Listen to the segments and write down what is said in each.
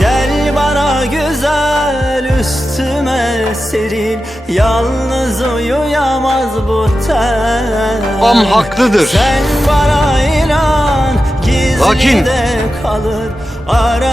Gel bana güzel üstüme seril Yalnız uyuyamaz bu ten Babam haklıdır. Sen bana inan gizli Lakin de kalır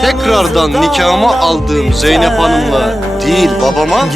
tekrardan nikahımı olan aldığım. Zeynep Hanım'la değil babama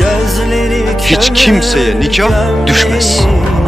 hiç kimseye nikah düşmez.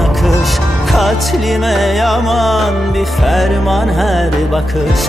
akış Katlime yaman bir ferman her bakış.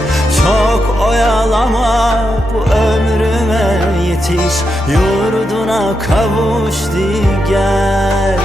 Çok oyalama bu ömrüme yetiş. Yurduna kavuş di gel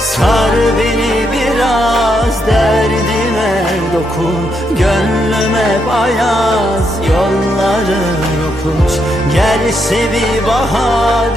Sar beni biraz derdime dokun. Gönlüme bayaz yolları yokuş. Gelse bir bahar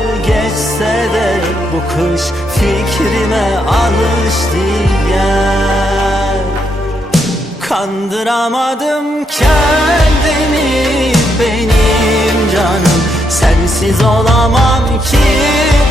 Kandıramadım kendimi benim canım. Sensiz olamam ki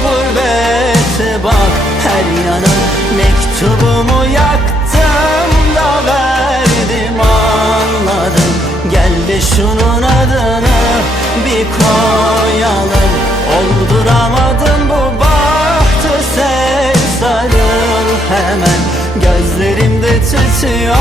gurbete bak her yanım Mektubumu yaktım da verdim anladım. Gel de şunun adını bir koyalım. Olduramadım bu bahtı sarıl hemen Gözlerimde tütüyor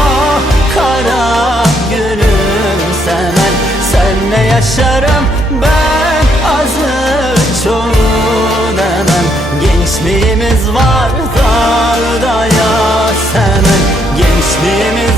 kara gülümsemen Senle yaşarım ben azı çoğu demem Gençliğimiz var darda ya semen Gençliğimiz